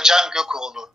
Ercan Gökoğlu.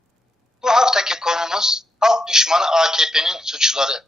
Bu haftaki konumuz halk düşmanı AKP'nin suçları.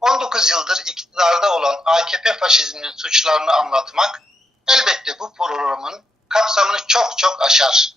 19 yıldır iktidarda olan AKP faşizminin suçlarını anlatmak elbette bu programın kapsamını çok çok aşar.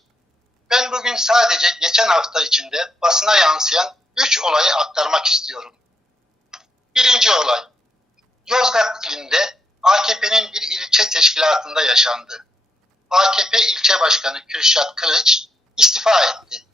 Ben bugün sadece geçen hafta içinde basına yansıyan 3 olayı aktarmak istiyorum. Birinci olay, Yozgat ilinde AKP'nin bir ilçe teşkilatında yaşandı. AKP ilçe başkanı Kürşat Kılıç istifa etti.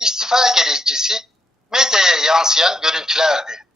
İstifa gerekçesi medyaya yansıyan görüntülerdi.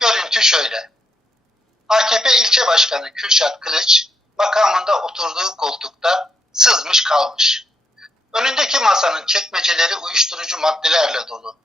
Görüntü şöyle. AKP ilçe başkanı Kürşat Kılıç makamında oturduğu koltukta sızmış kalmış. Önündeki masanın çekmeceleri uyuşturucu maddelerle dolu.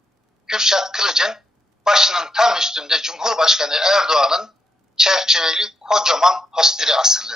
Kürşat Kılıç'ın başının tam üstünde Cumhurbaşkanı Erdoğan'ın çerçeveli kocaman posteri asılı.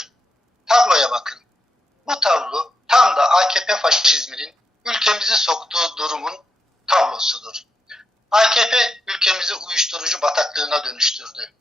Tabloya bakın. Bu tablo tam da AKP faşizminin ülkemizi soktuğu durumun tablosudur. AKP ülkemizi uyuşturucu bataklığına dönüştürdü.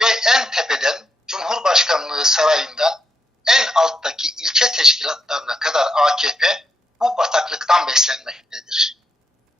Ve en tepeden Cumhurbaşkanlığı sarayından en alttaki ilçe teşkilatlarına kadar AKP bu bataklıktan beslenmektedir.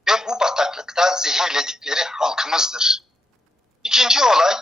Ve bu bataklıkta zehirledikleri halkımızdır. İkinci olay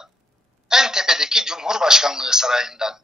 en tepedeki Cumhurbaşkanlığı sarayından.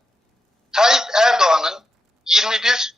Tayyip Erdoğan'ın 21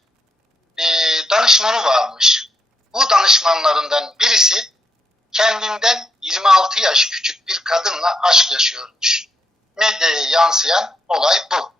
e, danışmanı varmış. Bu danışmanlarından birisi kendinden 26 yaş küçük bir kadınla aşk yaşıyormuş. Medyaya yansıyan olay bu.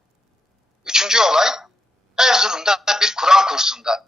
Üçüncü olay Erzurum'da bir Kur'an kursunda.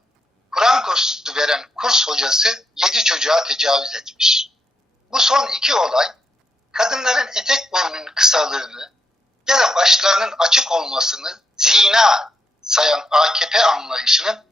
Kur'an kursu veren kurs hocası 7 çocuğa tecavüz etmiş. Bu son iki olay kadınların etek boyunun kısalığını ya da başlarının açık olmasını zina sayan AKP anlayışının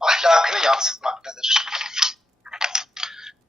ahlakını yansıtmaktadır.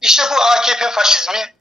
İşte bu AKP faşizmi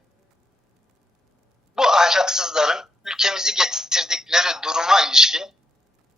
bu ahlaksızların ülkemizi getirdikleri duruma ilişkin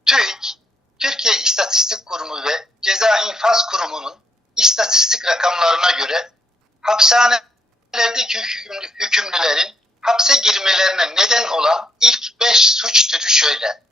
TÜİK, Türkiye İstatistik Kurumu ve Ceza İnfaz Kurumu'nun istatistik rakamlarına göre hapishanelerdeki hükümlü, hükümlülerin hapse girmelerine neden olan ilk 5 suç türü şöyle.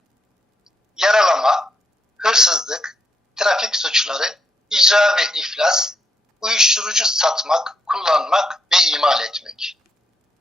Yaralama, hırsızlık, trafik suçları, icra ve iflas, uyuşturucu satmak, kullanmak ve imal etmek.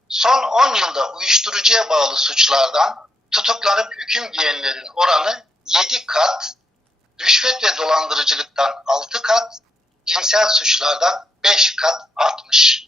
Son 10 yılda uyuşturucuya bağlı suçlardan tutuklanıp hüküm giyenlerin oranı 7 kat, rüşvet ve dolandırıcılıktan 6 kat, cinsel suçlardan 5 kat artmış.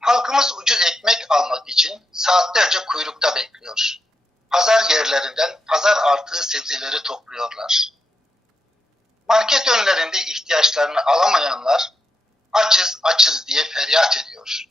Halkımız ucuz ekmek almak için saatlerce kuyrukta bekliyor. Pazar yerlerinden pazar artığı sebzeleri topluyorlar. Market önlerinde ihtiyaçlarını alamayanlar açız açız diye feryat ediyor.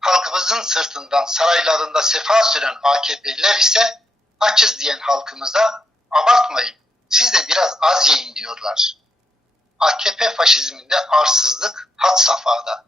Halkımızın sırtından saraylarında sefa süren AKP'liler ise açız diyen halkımıza abartmayın siz de biraz az yiyin diyorlar. AKP faşizminde arsızlık hat safhada,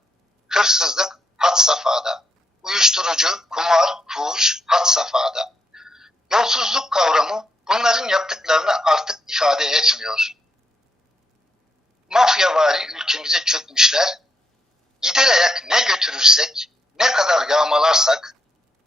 hırsızlık hat safhada, uyuşturucu, kumar, fuhuş hat safhada. Yolsuzluk kavramı bunların yaptıklarını artık ifade etmiyor. Mafyavari ülkemize çökmüşler, gider ayak ne götürürsek, ne kadar yağmalarsak,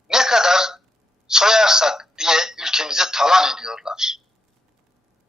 ne kadar soyarsak diye ülkemizi talan ediyorlar.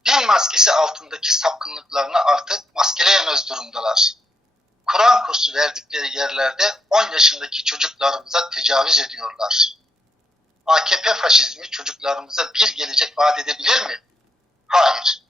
Din maskesi altındaki sapkınlıklarını artık maskeleyemez durumdalar. Kur'an kursu verdikleri yerlerde 10 yaşındaki çocuklarımıza tecavüz ediyorlar. AKP faşizmi çocuklarımıza bir gelecek vaat edebilir mi? Hayır.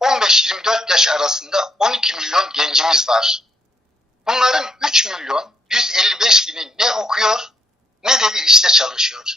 15-24 yaş arasında 12 milyon gencimiz var. Bunların 3 milyon 155 bini ne okuyor ne de bir işte çalışıyor.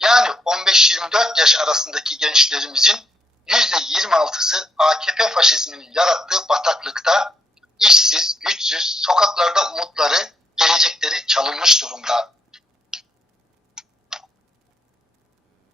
Yani 15-24 yaş arasındaki gençlerimizin %26'sı AKP faşizminin yarattığı bataklıkta işsiz, güçsüz, sokaklarda umutları, gelecekleri çalınmış durumda.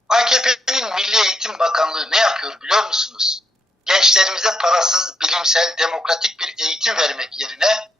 AKP'nin Milli Eğitim Bakanlığı ne yapıyor biliyor musunuz? Gençlerimize parasız, bilimsel, demokratik bir eğitim vermek yerine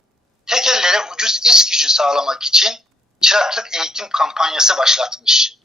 tekellere ucuz iş gücü sağlamak için çıraklık eğitim kampanyası başlatmış.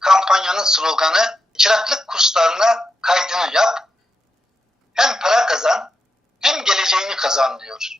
Kampanyanın sloganı çıraklık kurslarına kaydını yap, hem para kazan hem geleceğini kazan diyor.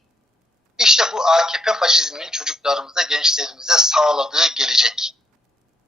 İşte bu AKP faşizminin çocuklarımıza, gençlerimize sağladığı gelecek.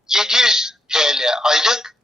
700 TL aylık,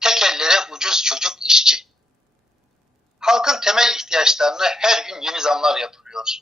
tek ellere ucuz çocuk işçi. Halkın temel ihtiyaçlarına her gün yeni zamlar yapılıyor.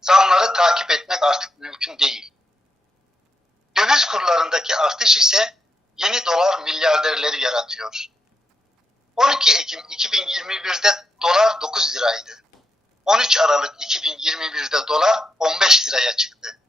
zamları takip etmek artık mümkün değil. Döviz kurlarındaki artış ise yeni dolar milyarderleri yaratıyor. 12 Ekim 2021'de dolar 9 liraydı. 13 Aralık 2021'de dolar 15 liraya çıktı.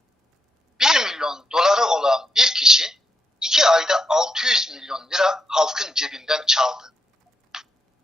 1 milyon doları olan bir kişi 2 ayda 600 milyon lira halkın cebinden çaldı.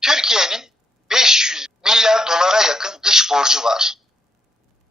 Türkiye'nin 500 milyar dolara yakın dış borcu var.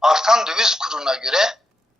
Artan döviz kuruna göre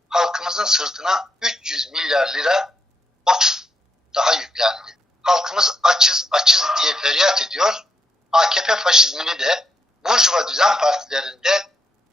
halkımızın sırtına 300 milyar lira borç daha yüklendi. Halkımız açız açız diye feryat ediyor. AKP faşizmini de Burjuva düzen partilerinde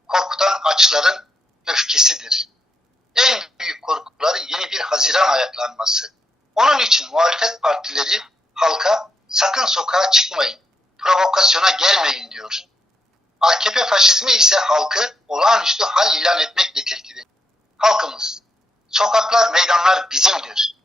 korkutan açların öfkesidir. En büyük korkuları yeni bir Haziran ayaklanması. Onun için muhalefet partileri halka sakın sokağa çıkmayın, provokasyona gelmeyin diyor. AKP faşizmi ise halkı olağanüstü hal ilan etmekle tehdit ediyor. Halkımız, sokaklar, meydanlar bizimdir.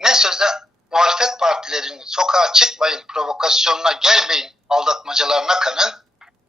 Ne sözde muhalefet partilerinin sokağa çıkmayın, provokasyonuna gelmeyin aldatmacalarına kanın,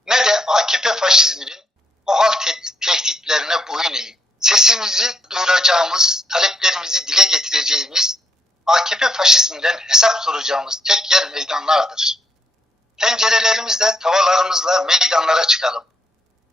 ne de AKP faşizminin o hal te- tehditlerine boyun eğin. Sesimizi duyuracağımız, taleplerimizi dile getireceğimiz, AKP faşizminden hesap soracağımız tek yer meydanlardır. Tencerelerimizle, tavalarımızla meydanlara çıkalım.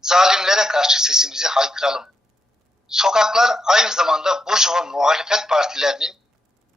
Zalimlere karşı sesimizi haykıralım. Sokaklar aynı zamanda Burjuva muhalefet partilerinin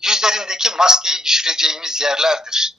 yüzlerindeki maskeyi düşüreceğimiz yerlerdir.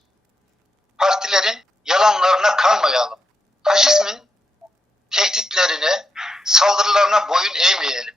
Partilerin yalanlarına kanmayalım. Faşizmin tehditlerine, saldırılarına boyun eğmeyelim.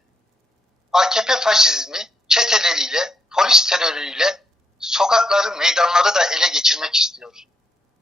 AKP faşizmi çeteleriyle, polis terörüyle sokakları, meydanları da ele geçirmek istiyor.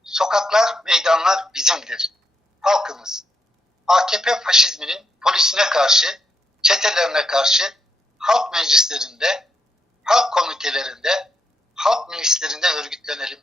Sokaklar, meydanlar bizimdir. Halkımız. AKP faşizminin polisine karşı, çetelerine karşı halk meclislerinde, halk komitelerinde, halk milislerinde örgütlenelim.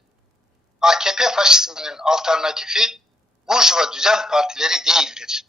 AKP faşizminin alternatifi Burjuva düzen partileri değildir.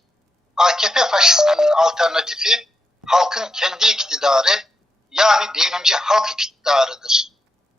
AKP faşizminin alternatifi halkın kendi iktidarı yani devrimci halk iktidarıdır.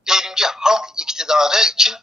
Devrimci halk iktidarı için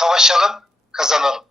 savaşalım, kazanalım.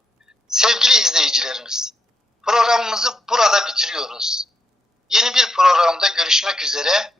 Sevgili izleyicilerimiz, programımızı burada bitiriyoruz. Yeni bir programda görüşmek üzere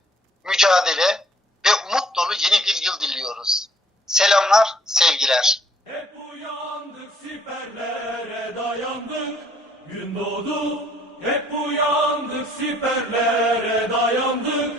mücadele ve umut dolu yeni bir yıl diliyoruz. Selamlar, sevgiler. Hep uyandık siperlere dayandık Gün doğdu hep uyandık siperlere dayandık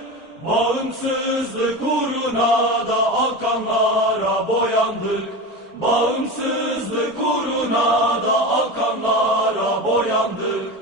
Bağımsızlık uğruna da alkanlara boyandık Bağımsızlık uğruna da alkanlara boyandık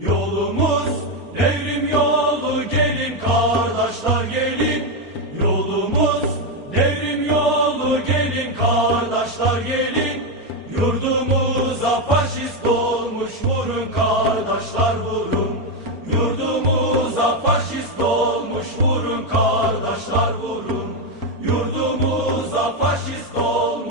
Yolumuz devrim yolu gelin kardeşler gelin